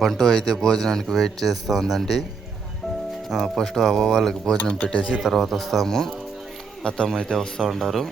బంటు అయితే భోజనానికి వెయిట్ చేస్తూ ఉందండి. ఫస్ట్ అవ్వ వాళ్ళకి భోజనం పెట్టేసి తర్వాత వస్తాము. అత్తమ్మ అయితే వస్తూ ఉంటారు.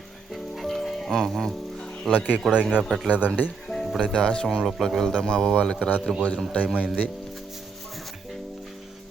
లక్కీ కూడా ఇంకా పెట్టలేదండి. ఇప్పుడైతే ఆశ్రమం లోపలికి వెళ్దాము. అవ్వ వాళ్ళకి రాత్రి భోజనం టైం అయింది.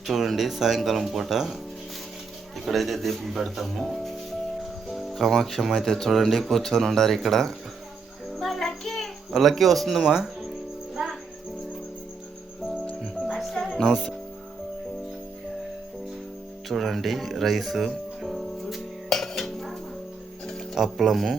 చూడండి సాయంకాలం పూట ఇక్కడైతే దీపం పెడతాము. కామాక్షం అయితే చూడండి కూర్చొని ఉండారు ఇక్కడ. లక్కీ వస్తుందమ్మా. నమస్తే. చూడండి రైసు అప్పలము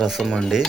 రసం అండి.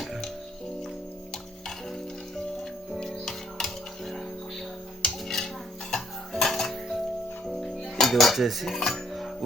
ఇది వచ్చేసి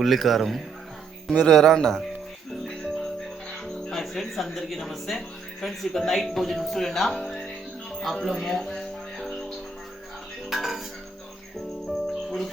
ఉల్లికారం. మీరు ఎరా అన్న? ఫ్రెండ్స్ అందరికీ నమస్తే. ఫ్రెండ్స్ ఇక నైట్ భోజనం చూడండి. అప్పలము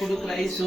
ఉడుకుడుకు రైస్.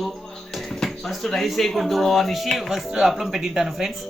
ఫస్ట్ రైస్ వేయకూడదు అనేసి ఫస్ట్ అప్పలం పెట్టింటాను ఫ్రెండ్స్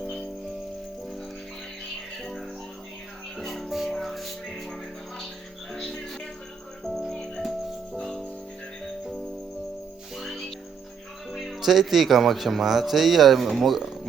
చెయ్యి తీ కామాక్షమ్మ చెయ్యి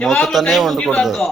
మొక్కతోనే వండకూడదు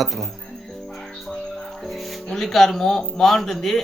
ఆత్మ. ఉల్లికారము బాగుంటుంది.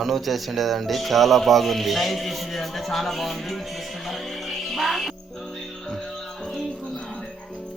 అను చేసిండేదండి. చాలా బాగుంది.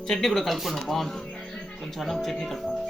చట్నీ కూడా కలుపుకున్నాం బాగుంటుంది. కొంచెం అన్నం చట్నీ కలుపుకున్నాం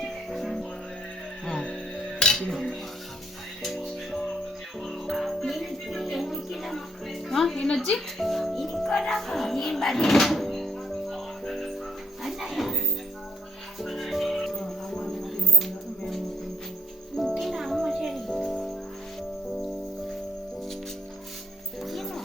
నేను వచ్చి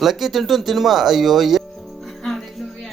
లక్కీ తింటుంది తినమా? అయ్యో ఏ-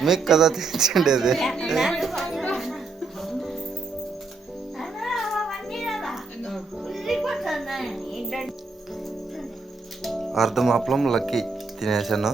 మీకు కదా తెచ్చిండేది అర్ధం అప్పలం లక్కీ తినేసాను.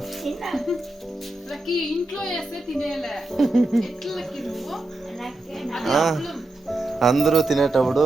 అందరూ తినేటప్పుడు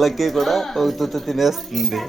లక్కీ కూడా ఒక తుత్తు తినేస్తుంది.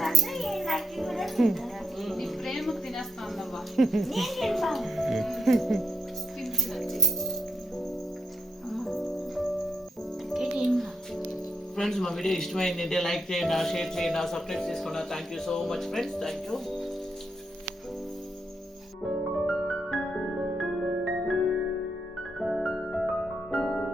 ఫ్రెండ్స్ మా వీడియో ఇష్టమైంది. లైక్ చేయండి షేర్ చేయండి సబ్స్క్రైబ్ చేసుకోండి. Thank you so much friends thank you